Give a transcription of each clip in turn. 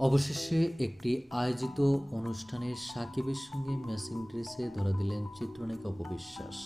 অবশেষে একটি আয়োজিত অনুষ্ঠানে সাকিবের সঙ্গে ম্যাচিং ড্রেসে ধরা দিলেন চিত্রনায়িকা অপবিশ্বাস।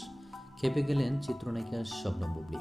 খেপে গেলেন চিত্রনায়িকা শবনম বুবলি।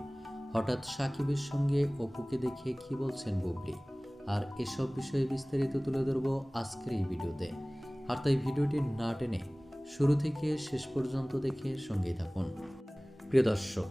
হঠাৎ সাকিবের সঙ্গে অপুকে দেখে কি বলছেন বুবলি? আর এসব বিষয়ে বিস্তারিত তুলে ধরব আজকের এই ভিডিওতে। আর তাই ভিডিওটি না টেনে শুরু থেকে শেষ পর্যন্ত দেখে সঙ্গেই থাকুন। প্রিয় দর্শক,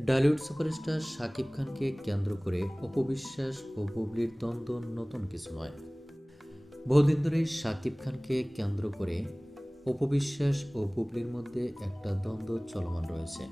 ডালিউড সুপারস্টার শাকিব খানকে কেন্দ্র করে অপবিশ্বাস ও বুবলির দ্বন্দ্ব নতুন কিছু নয়। বহুদিন ধরেই শাকিব খানকে কেন্দ্র করে অপবিশ্বাস ও বুবলির মধ্যে একটা দ্বন্দ্ব চলমান রয়েছে।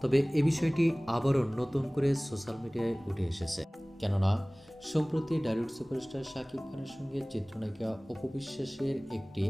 তবে এ বিষয়টি আবারও নতুন করে সোশ্যাল মিডিয়ায় উঠে এসেছে। কেননা, সম্প্রতি ডালিউড সুপারস্টার শাকিব খানের সঙ্গে চিত্রনায়িকা অপবিশ্বাসের একটি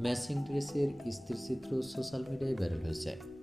ম্যাচিং ড্রেসের স্থিরচিত্র সোশ্যাল মিডিয়ায় ভাইরাল হয়েছে।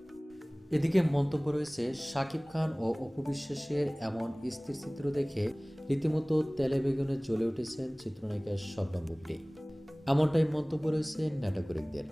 এদিকে মন্তব্য রয়েছে, শাকিব খান ও অপবিশ্বাসের এমন স্থির চিত্র দেখে রীতিমতো তেলে বেগুনে জ্বলে উঠেছেন চিত্রনায়িকা শবনম বুবলি। এমনটাই মন্তব্য রয়েছে নাটকরিকদের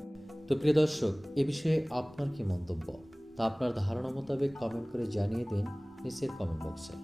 তো প্রিয় দর্শক, এ বিষয়ে আপনার কি মন্তব্য? তা আপনার ধারণা মোতাবেক কমেন্ট করে জানিয়ে দিন নিচের কমেন্ট বক্সে